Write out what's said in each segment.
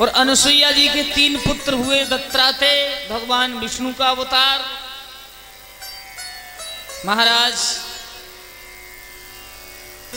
और अनुसुईया जी के तीन पुत्र हुए दत्त्राते, भगवान विष्णु का अवतार। महाराज,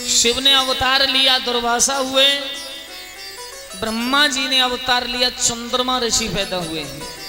शिव ने अवतार लिया दुर्भाषा हुए। ब्रह्मा जी ने अवतार लिया, चंद्रमा ऋषि पैदा हुए हैं।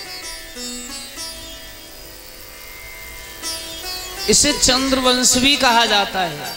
इसे चंद्रवंश भी कहा जाता है।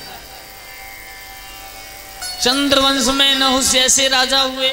चंद्रवंश में नहुस जैसे राजा हुए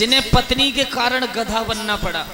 जिन्हें पत्नी के कारण गधा बनना पड़ा।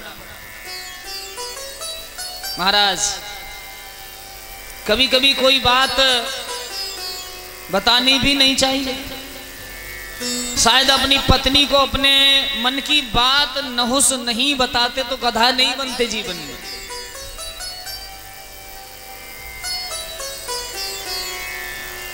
महाराज कभी कभी कोई बात बतानी भी नहीं चाहिए। शायद अपनी पत्नी को अपने मन की बात नहुस नहीं बताते तो गधा नहीं बनते जीवन में।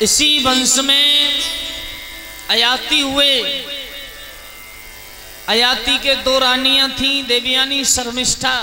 इसी वंश में अयाति हुए अयाति के दो रानियाँ थी, देवयानी शर्मिष्ठा।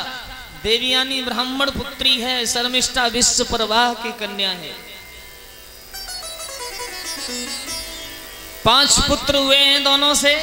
देवयानी ब्राह्मण पुत्री है, शर्मिष्ठा विश्व प्रवाह की कन्या है। पाँच पुत्र हुए हैं दोनों से,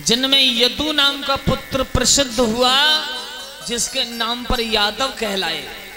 जिनमें यदु नाम का पुत्र प्रसिद्ध हुआ, जिसके नाम पर यादव कहलाए।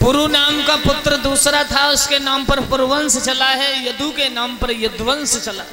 पुरु नाम का पुत्र दूसरा था, उसके नाम पर पुरवंश चला है, यदु के नाम पर यदुवंश चला।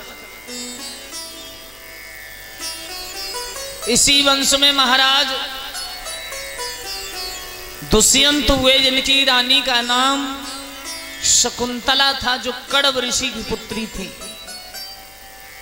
इसी वंश में महाराज दुष्यंत हुए, जिनकी रानी का नाम शकुंतला था, जो कड़व ऋषि की पुत्री थी।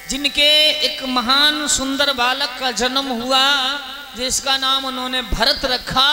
जिनके एक महान सुंदर बालक का जन्म हुआ, जिसका नाम उन्होंने भरत रखा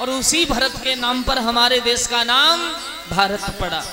और उसी भरत के नाम पर हमारे देश का नाम भारत पड़ा।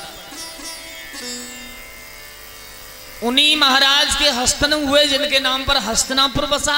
उन्हीं महाराज के हस्तन हुए, जिनके नाम पर हस्तनापुर बसा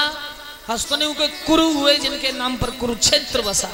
हस्तनु के कुरु हुए, जिनके नाम पर कुरुक्षेत्र बसा।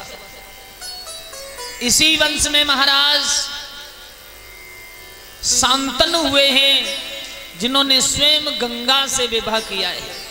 इसी वंश में महाराज शांतनु हुए हैं, जिन्होंने स्वयं गंगा से विवाह किया है।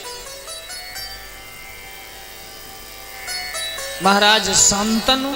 महाराज शांतनु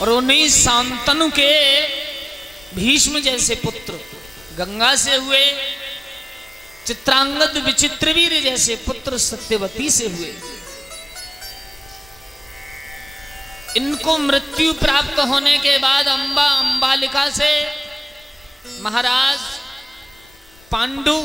और उन्हीं शांतनु के भीष्म जैसे पुत्र, गंगा से हुए, चित्रांगद विचित्रवीर जैसे पुत्र सत्यवती से हुए। इनको मृत्यु प्राप्त होने के बाद अंबा अंबालिका से महाराज पांडु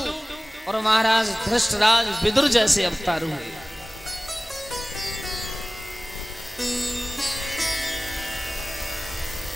और महाराज धृष्टराज विदुर जैसे अवतार हुए।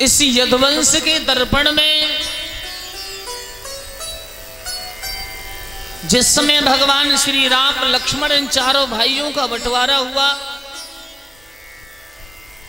इस यदवंश के दर्पण में, जिस समय भगवान श्री राम लक्ष्मण इन चारों भाइयों का बंटवारा हुआ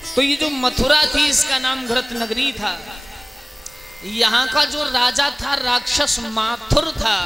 तो ये जो मथुरा थी, इसका नाम घृत नगरी था। यहाँ का जो राजा था, राक्षस माथुर था।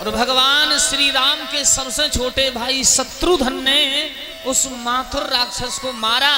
और भगवान श्री राम के सबसे छोटे भाई शत्रुधन ने उस माथुर राक्षस को मारा।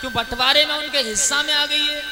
क्यों बंटवारे में उनके हिस्सा में आ गई है?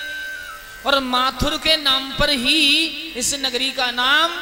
और माथुर के नाम पर ही इस नगरी का नाम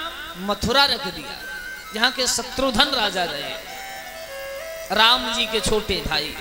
मथुरा रख दिया। जहाँ के शत्रुधन राजा रहे। राम जी के छोटे भाई।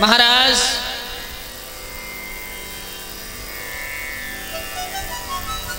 महाराज,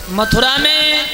मथुरा में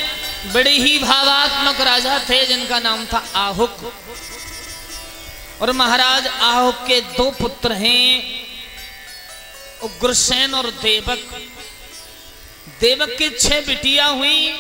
बड़े ही भावात्मक राजा थे जिनका नाम था आहुक। और महाराज आहुक के दो पुत्र हैं उग्रसेन और देवक। देवक की छह बिटिया हुई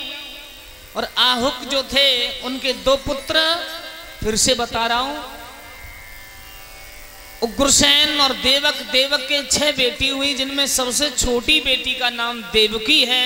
और आहुक जो थे, उनके दो पुत्र, फिर से बता रहा हूँ उग्रसेन और देवक देवक के छह बेटी हुई, जिनमें सबसे छोटी बेटी का नाम देवकी है,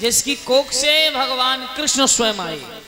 जिसकी कोख से भगवान कृष्ण स्वयं आए।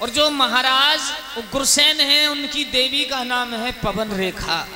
और जो महाराज उग्रसेन हैं, उनकी देवी का नाम है पवन रेखा।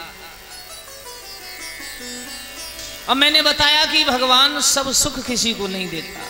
अब मैंने बताया कि भगवान सब सुख किसी को नहीं देता।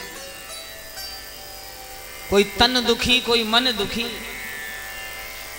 कोई तन दुखी, कोई मन दुखी,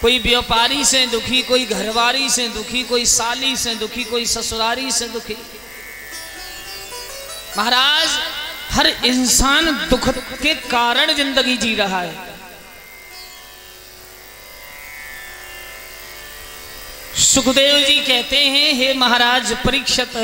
कोई व्यापारी से दुखी, कोई घरवारी से दुखी, कोई साली से दुखी, कोई ससुरारी से दुखी। महाराज, हर इंसान दुख के कारण ज़िंदगी जी रहा है। सुखदेव जी कहते हैं, हे महाराज, परीक्षत,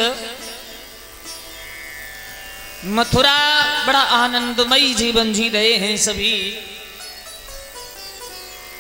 मथुरा बड़ा आनंदमयी जीवन जी रहे हैं सभी।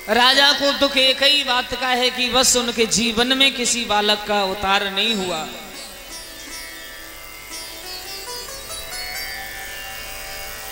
राजा को दुख एक ही बात का है कि बस उनके जीवन में किसी बालक का उतार नहीं हुआ।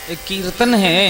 एक कीर्तन है।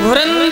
वृंदावन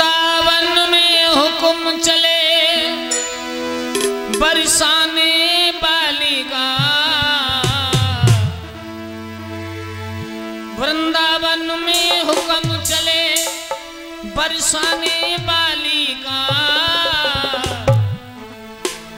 बरसाने बालिका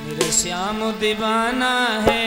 मेरे श्याम दीवाना है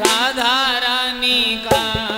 राधा रानी का।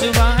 this one.